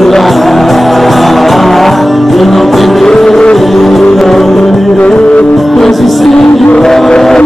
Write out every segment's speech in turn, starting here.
será. Eu não temerei, não temerei, pois o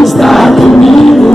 está comigo.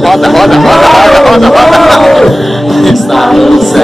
Roda, roda, roda, roda, roda, roda. No céu,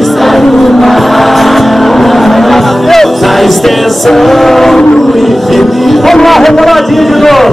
está no mar, na extensão do infinito. Vamos lá, reboladinha de novo.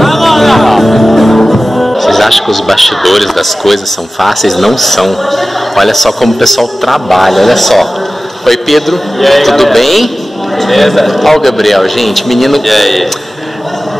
Vocês acham que os bastidores das coisas são fáceis? Não são. Olha só como o pessoal trabalha, olha só. Oi Pedro, aí, tudo galera? bem? Beleza? Olha o Gabriel, gente, menino. E aí?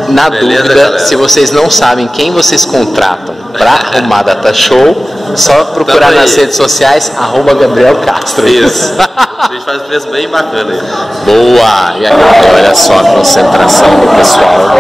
Na Beleza, dúvida, galera? se vocês não sabem quem vocês contratam para arrumar data show, só procurar nas redes sociais, arroba Gabriel Castro. Isso. A gente faz um preço bem bacana aí. Boa! E aí, olha só a concentração do pessoal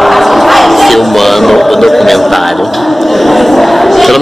filmando o documentário.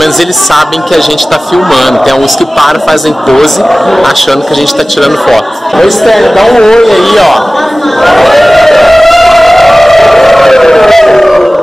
Menos eles sabem que a gente está filmando. Tem alguns que param, fazem pose, achando que a gente está tirando foto. Ô Esther, dá um oi aí, ó.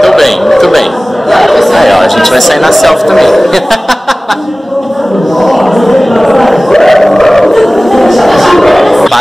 Muito bem, muito bem. Aí, ó, a gente vai sair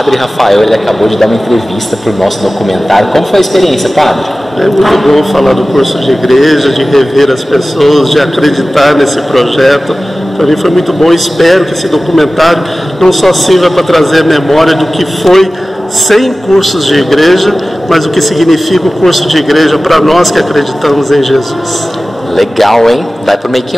Padre Rafael, ele acabou de dar uma entrevista para o nosso documentário. Como foi a experiência, Padre? É muito bom falar do curso de igreja, de rever as pessoas, de acreditar nesse projeto. Para mim foi muito bom. Espero que esse documentário não só sirva para trazer memória do que foi sem cursos de igreja, mas o que significa o curso de igreja para nós que acreditamos em Jesus. Legal, hein? Vai pro making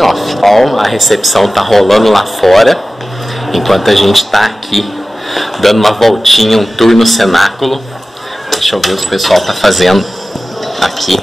off. Ó, a recepção tá rolando lá fora, enquanto a gente tá aqui dando uma voltinha, um tour no cenáculo. Deixa eu ver o que o pessoal tá fazendo aqui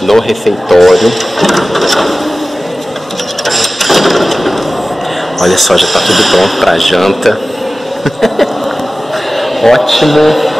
no refeitório. Olha só, já tá tudo pronto pra janta. Ótimo.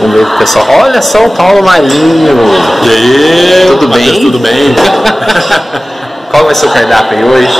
Vamos ver o pessoal. Olha só o Paulo Marinho. E aí? Tudo bem? Tudo bem? Qual vai ser o cardápio aí hoje?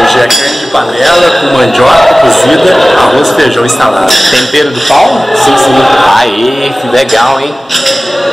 Hoje é carne de panela com mandioca cozida, arroz, feijão instalado. Tempero do Paulo? Sim, sim. Aê, que legal, hein?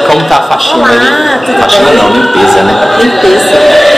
Como tá a faxina Olá, ali? tudo faxina bem? não, limpeza, né? limpeza.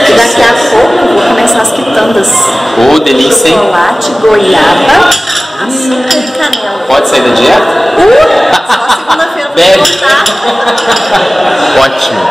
E daqui a pouco eu vou começar as quitandas. Ô, delícia, hein? Chocolate, goiaba, açúcar e canela. Pode sair da dieta? Uh, só segunda-feira vou. Ótimo.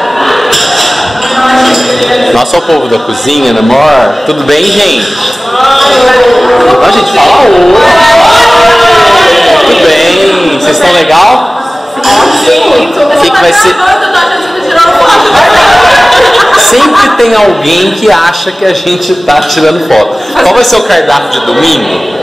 Nossa, o povo da cozinha, amor? Tudo bem, gente? Ó, gente, fala oi. Tudo bem? Vocês estão legal? O que, que vai ser? Sempre tem alguém que acha que a gente tá tirando foto. Qual vai ser o cardápio de domingo?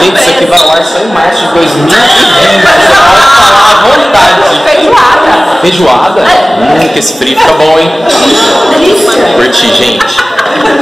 Gente, isso aqui vai ar só em março de 2020. Você pode falar à vontade. Feijoada. Hum, que esse frio fica bom, hein? Curti, gente.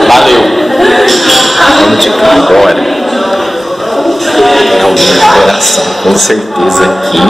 Valeu. Vamos de cá agora. É um coração, com certeza aqui.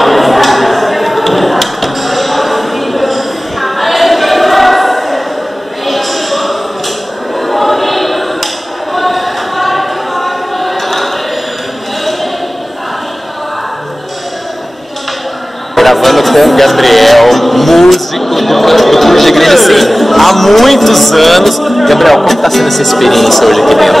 Gravando com o Gabriel, músico do, curso de igreja, assim, há muitos anos. Gabriel, como está sendo essa experiência hoje aqui dentro?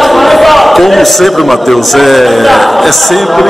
Como sempre, Matheus, é, é sempre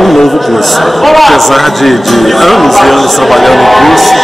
um novo curso. Apesar de, de anos e anos trabalhando no curso,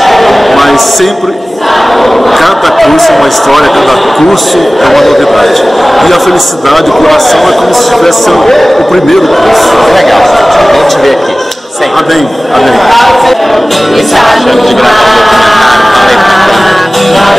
mas sempre cada curso é uma história, cada curso é uma novidade. E a felicidade, o coração é como se estivesse sendo o primeiro curso. Legal, vamos te ver aqui. Sempre. Amém, amém. Que.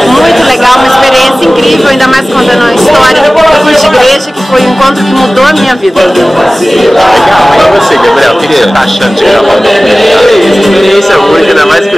Muito legal, uma experiência incrível, ainda mais contando a história do curso de igreja, que foi um encontro que mudou a minha vida. Legal, e você, Gabriel? O que que você tá achando de gravar? Experiência única, ainda mais curso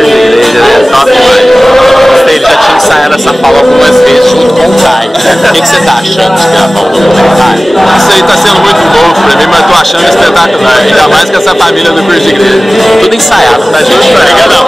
ensaiado essa fala algumas vezes junto com o Caio. O que que você tá achando de gravar um documentário? Isso aí tá sendo muito novo pra mim, mas tô achando espetacular. Ainda mais com essa família do curso de igreja. Tudo ensaiado, tá, gente? Não liga, não.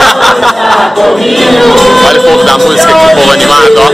Olha o povo da música aqui, o povo animado, ó.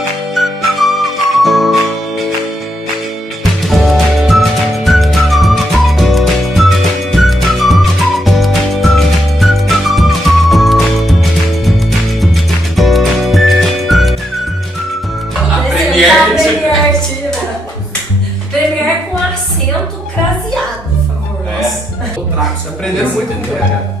Acento craseado, por favor. É. O trago, você aprendendo muito em cara.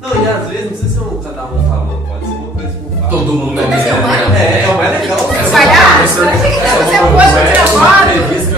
Não, e às vezes, não precisa ser um cada um falando, pode ser uma coisa que fala. Todo mundo é É, é, é o mais legal. Eu que você pôs o gravado.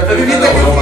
A Vivi tá aqui. Eu.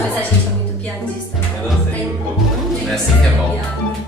Mas a gente é muito piadista. Eu não sei. É assim que é bom.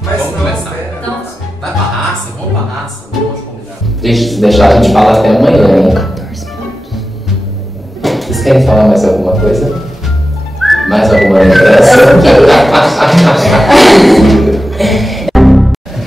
Mas Vamos começar. Então, Vai pra raça, vamos pra raça, vamos. Deixa, se deixar a gente fala até amanhã, hein? Vocês querem falar mais alguma coisa? Mais alguma lembrança?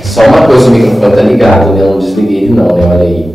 Só uma coisa, o microfone tá ligado, né? Eu não desliguei ele não, né? Olha aí.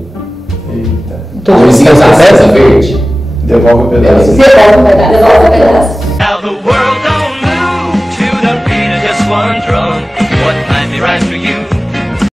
Eita. A luzinha tá acesa, verde? Devolve o pedaço. Beleza. devolve o pedaço.